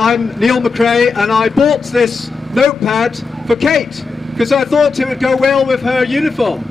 I'm Niall McCrae and I bought this notepad for Kate because I thought it would go well with her uniform.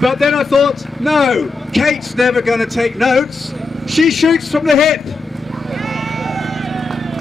But then I thought, no, Kate's never going to take notes. She shoots from the hip.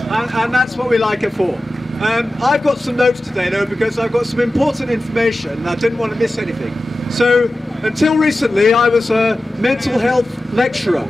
And, and that's what we like her for. Um, I've got some notes today though because I've got some important information and I didn't want to miss anything. So until recently I was a mental health lecturer,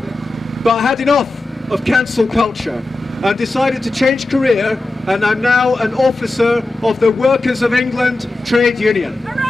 but I had enough of cancel culture and decided to change career and I'm now an officer of the Workers of England Trade Union. Hooray!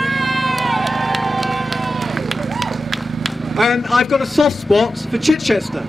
And I've got a soft spot for Chichester.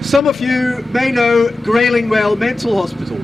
Some of you may know Graylingwell Mental Hospital.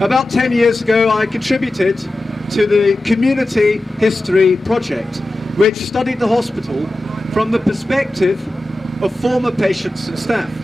About 10 years ago I contributed to the Community History Project, which studied the hospital from the perspective of former patients and staff.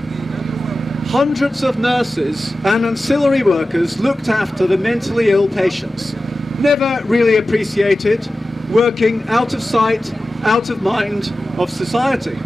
Hundreds of nurses and ancillary workers looked after the mentally ill patients, never really appreciated, working out of sight, out of mind of society.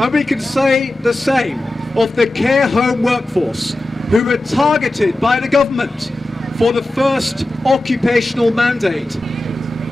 And we can say the same of the care home workforce who were targeted by the government for the first occupational mandate.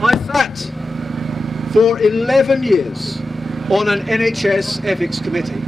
I sat for 11 years on an NHS ethics committee.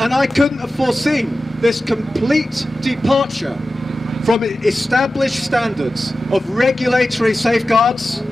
And I couldn't have foreseen this complete departure from established standards of regulatory safeguards,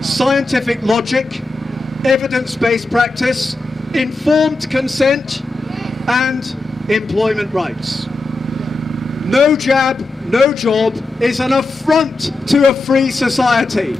scientific logic, evidence-based practice, informed consent, and employment rights. No jab, no job is an affront to a free society.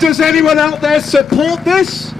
Does anyone out there support this?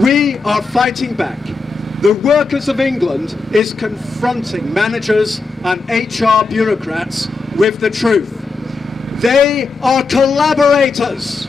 We are fighting back. The Workers of England is confronting managers and HR bureaucrats with the truth. They are collaborators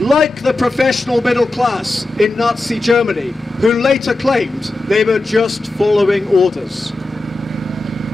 like the professional middle class in Nazi Germany, who later claimed they were just following orders.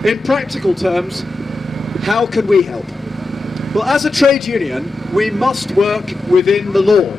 In practical terms, how can we help? Well, as a trade union, we must work within the law.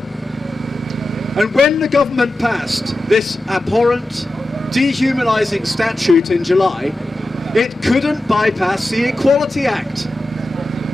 And when the government passed this abhorrent, dehumanising statute in July, it couldn't bypass the Equality Act.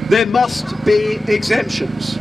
There must be exemptions.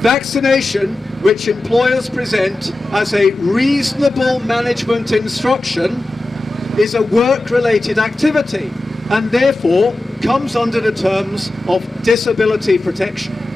Vaccination, which employers present as a reasonable management instruction, is a work-related activity and therefore comes under the terms of disability protection.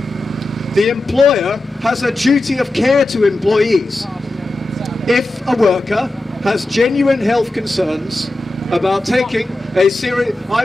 The employer has a duty of care to employees. If a worker has genuine health concerns about taking a serious... Uh,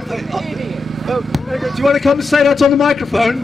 uh, do you want to come and say that on the microphone?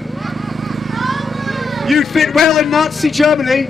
You'd fit well in Nazi Germany.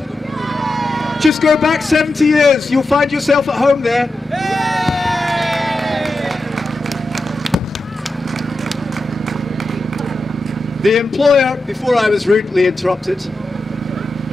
Just go back 70 years, you'll find yourself at home there. The employer, before I was rudely interrupted,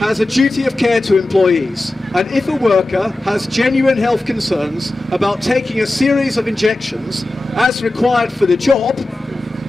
has a duty of care to employees. And if a worker has genuine health concerns about taking a series of injections as required for the job,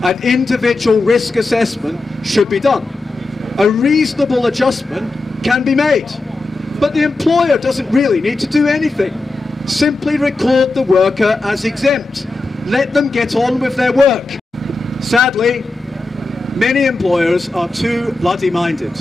an individual risk assessment should be done a reasonable adjustment can be made. But the employer doesn't really need to do anything. Simply record the worker as exempt. Let them get on with their work. Sadly, many employers are too bloody-minded.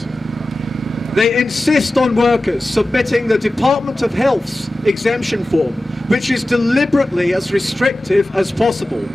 They insist on workers submitting the Department of Health's exemption form, which is deliberately as restrictive as possible.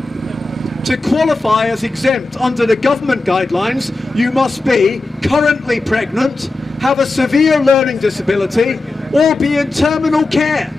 To qualify as exempt under the government guidelines, you must be currently pregnant, have a severe learning disability, or be in terminal care.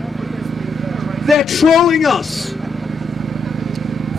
They're trolling us.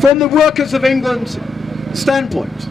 From the Workers of England standpoint,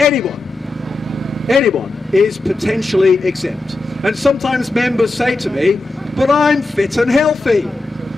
anyone, anyone is potentially exempt. And sometimes members say to me, but I'm fit and healthy.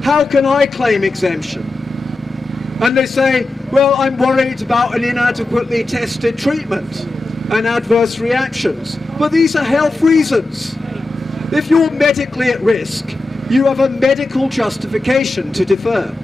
How can I claim exemption? And they say, well, I'm worried about an inadequately tested treatment and adverse reactions. But these are health reasons. If you're medically at risk, you have a medical justification to defer.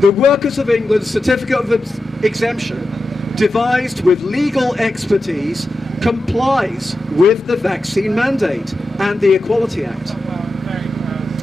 The Workers of England Certificate of Exemption, devised with legal expertise, complies with the vaccine mandate and the Equality Act.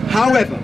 However,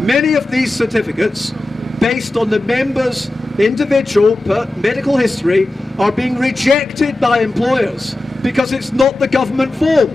Many of these certificates, based on the member's individual medical history, are being rejected by employers because it's not the government form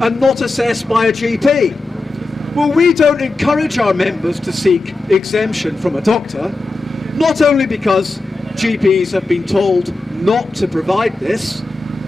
and not assessed by a GP. Well, we don't encourage our members to seek exemption from a doctor, not only because GPs have been told not to provide this,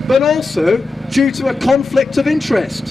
but also due to a conflict of interest.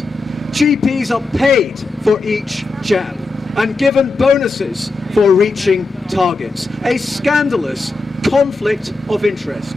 GPs are paid for each jab and given bonuses for reaching targets. A scandalous conflict of interest.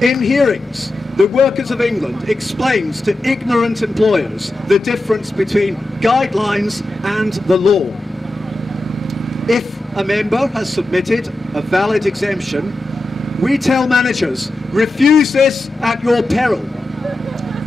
In hearings, the Workers of England explains to ignorant employers the difference between guidelines and the law. If a member has submitted a valid exemption, we tell managers, refuse this at your peril.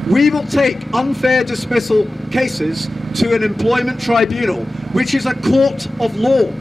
We will take unfair dismissal cases to an employment tribunal, which is a court of law.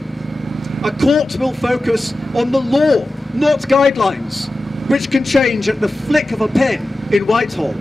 A court will focus on the law, not guidelines, which can change at the flick of a pen in Whitehall.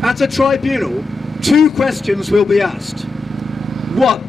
At a tribunal, two questions will be asked. One,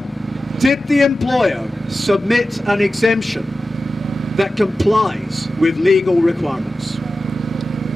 did the employer submit an exemption that complies with legal requirements?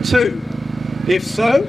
Two, if so,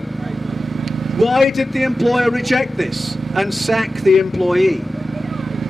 why did the employer reject this and sack the employee?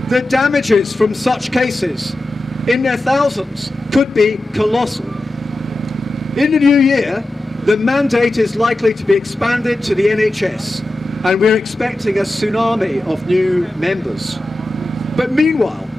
The damages from such cases, in their thousands, could be colossal. In the new year, the mandate is likely to be expanded to the NHS, and we're expecting a tsunami of new members. But meanwhile,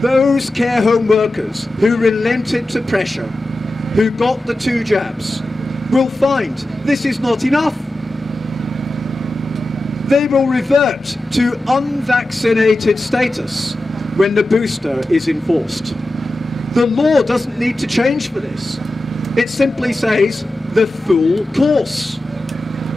those care home workers who relented to pressure, who got the two jabs, will find this is not enough. They will revert to unvaccinated status when the booster is enforced. The law doesn't need to change for this. It simply says the full course.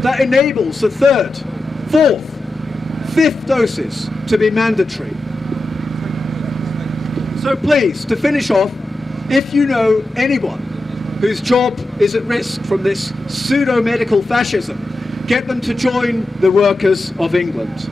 That enables the third, fourth, fifth doses to be mandatory. So please, to finish off, if you know anyone whose job is at risk from this pseudo-medical fascism, get them to join the workers of England.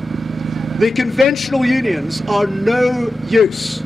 The conventional unions are no use.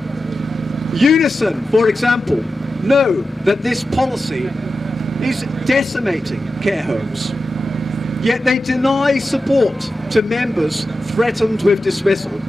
Unison, for example, know that this policy is decimating care homes. Yet they deny support to members threatened with dismissal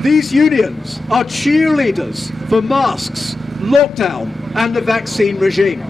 these unions are cheerleaders for masks, lockdown and the vaccine regime.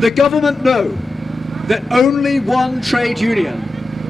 The government know that only one trade union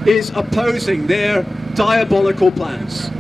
is opposing their diabolical plans.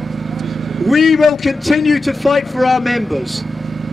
We will continue to fight for our members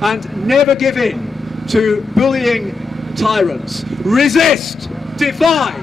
and never give in to bullying tyrants. Resist, defy,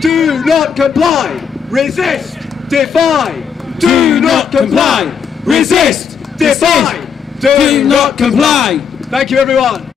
do not comply. Resist, defy, do not comply. Resist. Defy. Do not comply. Thank you, everyone.